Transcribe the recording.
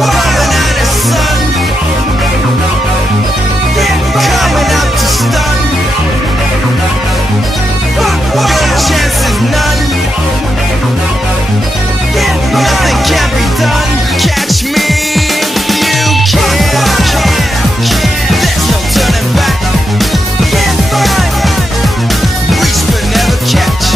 Coming